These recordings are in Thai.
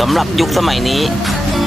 สำหรับยุคสมัยนี้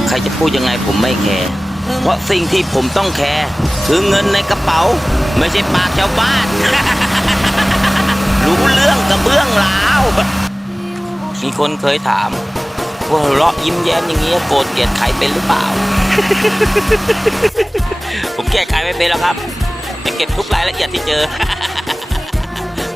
ใครจะพูดยังไงผมไม่แคร์เพราะสิ่งที่ผมต้องแคร์คือเงินในกระเป๋า ไม่ใช่ปากชาวบ้าน รู้เรื่องกระเบื้องราว มีคนเคยถามว่าเราะยิ้มแย้มอย่างนี้โกรธเกลียดใครเป็นหรือเปล่า ผมแก้ไขไม่เป็นแล้วครับจะเก็บทุกรายละเอียดที่เจอ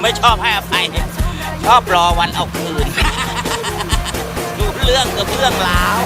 ไม่ชอบให้อภัยชอบรอวันเอาคืน รื่องกับเรื่องราว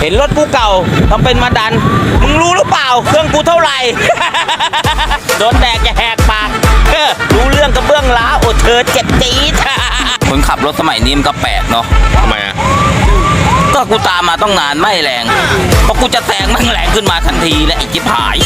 เห็นรถกูเก่าทำเป็นมาดัน มึงรู้หรือเปล่า เครื่องกูเท่าไหร่ โดนแดกจะแหกปากเออรู้เรื่องกับเบื้องล้าวโอ้เธอเจ็บจี๊ดคนขับรถสมัยนี้มันก็แปลกเนาะทำไมอะก็กูตามมาต้องนานไม่แรง เพราะกูจะแซงมันแรงขึ้นมาทันทีและไอ้จิบหาย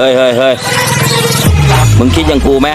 เฮ้ยเฮ้ยเฮ้ยมึงคิดอย่างกูไหม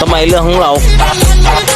ทำไมเรื่องของเรา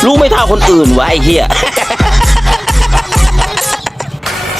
รู้ไม่เท่าคนอื่นวะไอ้เหี้ย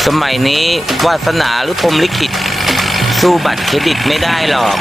สมัยนี้วาสนาหรือพรมลิขิต สู้บัตรเครดิตไม่ได้หรอก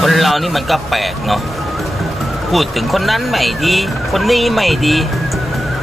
คนเรานี่มันก็แปลกเนาะ พูดถึงคนนั้นไม่ดี คนนี้ไม่ดี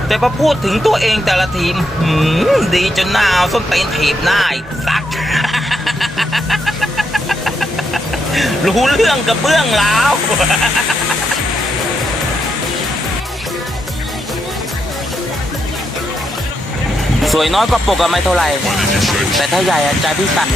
แต่พอพูดถึงตัวเองแต่ละทีมหืมดีจนหน้าเอาส้นตีนถีบหน้าอีกซัก รู้เรื่องกับเบื้องแล้วสวยน้อยกว่าปกอะไม่เท่าไหร่ แต่ถ้าใหญ่อะใจพี่สั่น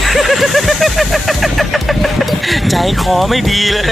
ใจคอไม่ดีเลย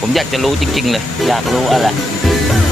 ผมอยากจะรู้จริง ๆ เลย อยากรู้อะไร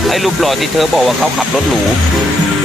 ไอ้รูปหล่อที่เธอบอกว่าเขาขับรถหรู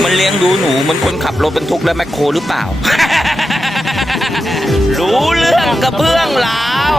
มันเลี้ยงดูหนูมันคนขับรถบรรทุกและแมคโครหรือเปล่า รู้เรื่องกระเบื้องแล้ว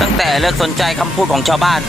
ตั้งแต่เลิกสนใจคำพูดของชาวบ้าน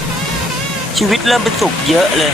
ชีวิตเริ่มเป็นสุขเยอะเลย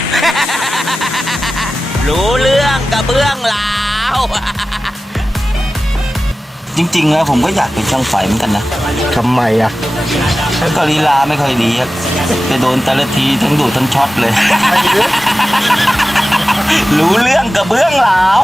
รู้เรื่องกระเบื้องแล้ว จริงๆแล้วผมก็อยากเป็นช่างไฟเหมือนกันนะทำไมอะแล้วก็ลีลาไม่ค่อยดีครับจะโดนแต่ละทีทั้งดูดทั้งช็อตเลย รู้เรื่องกระเบื้องแล้ว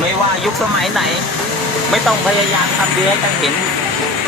ไม่ว่ายุคสมัยไหน ไม่ต้องพยายามทำดีให้กันเห็น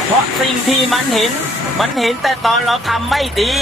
เพราะสิ่งที่มันเห็น มันเห็นแต่ตอนเราทำไม่ดี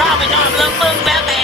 ชอบไม่ชอบเรื่องมึงแล้วแต่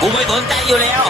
กูไม่สนใจอยู่แล้ว